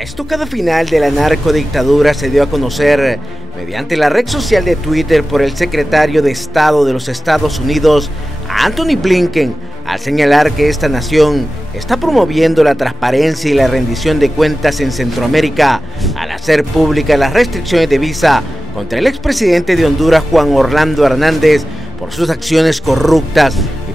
La estocada final de la narcodictadura se dio a conocer mediante la red social de Twitter por el secretario de Estado de los Estados Unidos, Anthony Blinken, al señalar que esta nación está promoviendo la transparencia y la rendición de cuentas en Centroamérica al hacer públicas las restricciones de visa contra el expresidente de Honduras, Juan Orlando Hernández, por sus acciones corruptas y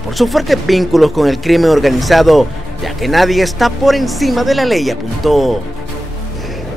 por sus fuertes vínculos con el crimen organizado, ya que nadie está por encima de la ley, apuntó.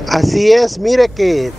Así es, mire que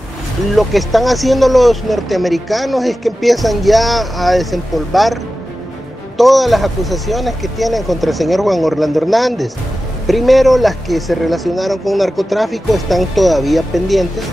lo que están haciendo los norteamericanos es que empiezan ya a desempolvar todas las acusaciones que tienen contra el señor Juan Orlando Hernández. Primero, las que se relacionaron con narcotráfico están todavía pendientes,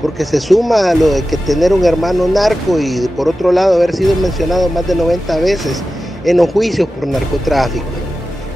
porque se suma a lo de que tener un hermano narco y por otro lado haber sido mencionado más de 90 veces en los juicios por narcotráfico.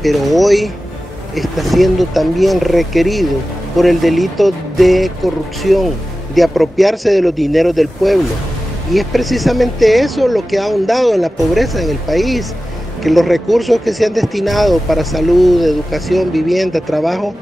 Pero hoy está siendo también requerido por el delito de corrupción, de apropiarse de los dineros del pueblo. Y es precisamente eso lo que ha ahondado en la pobreza en el país, que los recursos que se han destinado para salud, educación, vivienda, trabajo,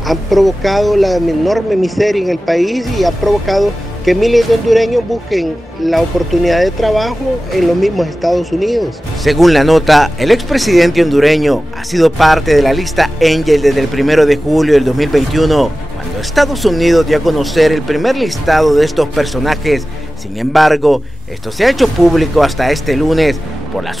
han provocado la enorme miseria en el país y ha provocado que miles de hondureños busquen la oportunidad de trabajo en los mismos Estados Unidos. Según la nota, el expresidente hondureño ha sido parte de la lista Angel desde el 1 de julio del 2021, cuando Estados Unidos dio a conocer el primer listado de estos personajes. Sin embargo, esto se ha hecho público hasta este lunes por las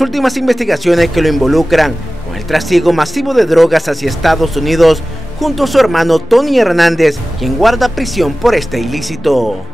últimas investigaciones que lo involucran con el trasiego masivo de drogas hacia Estados Unidos junto a su hermano Tony Hernández, quien guarda prisión por este ilícito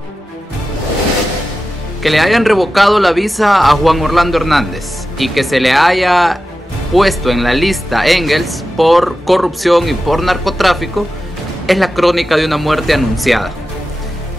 que le hayan revocado la visa a Juan Orlando Hernández y que se le haya puesto en la lista Engels por corrupción y por narcotráfico es la crónica de una muerte anunciada.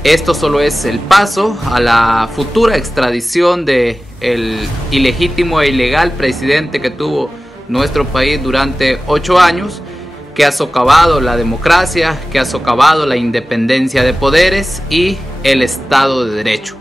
Esto solo es el paso a la futura extradición de el ilegítimo e ilegal presidente que tuvo nuestro país durante ocho años, que ha socavado la democracia, que ha socavado la independencia de poderes y el Estado de Derecho.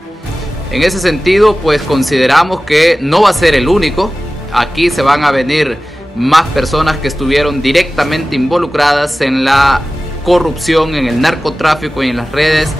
En ese sentido, pues consideramos que no va a ser el único. Aquí se van a venir más personas que estuvieron directamente involucradas en la corrupción, en el narcotráfico y en las redes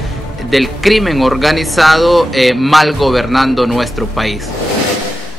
del crimen organizado eh, mal gobernando nuestro país.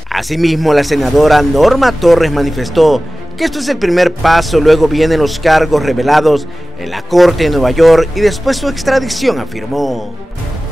Asimismo, la senadora Norma Torres manifestó que esto es el primer paso, luego vienen los cargos revelados en la Corte de Nueva York y después su extradición, afirmó.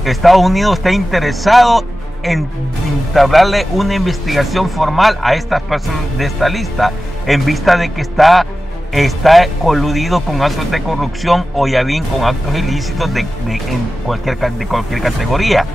Estados Unidos está interesado en entablarle una investigación formal a estas personas de esta lista, en vista de que está, está coludido con actos de corrupción o ya bien con actos ilícitos de, en cualquier, de cualquier categoría.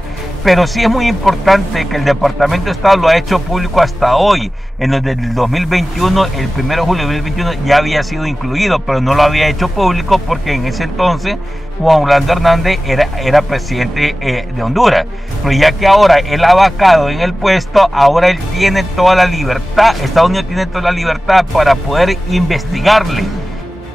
Pero sí es muy importante que el Departamento de Estado lo ha hecho público hasta hoy. En el 2021, el 1 de julio de 2021 ya había sido incluido, pero no lo había hecho público porque en ese entonces Juan Orlando Hernández era, era presidente eh, de Honduras. Pero ya que ahora él ha vacado en el puesto, ahora él tiene toda la libertad, Estados Unidos tiene toda la libertad para poder investigarle.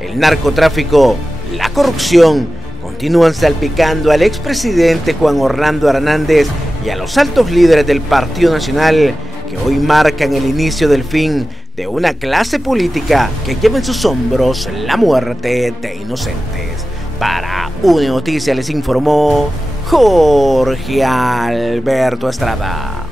El narcotráfico, la corrupción, continúan salpicando al expresidente Juan Orlando Hernández y a los altos líderes del Partido Nacional que hoy marcan el inicio del fin de una clase política que lleva en sus hombros la muerte de inocentes. Para Une Noticia les informó Jorge Alberto Estrada.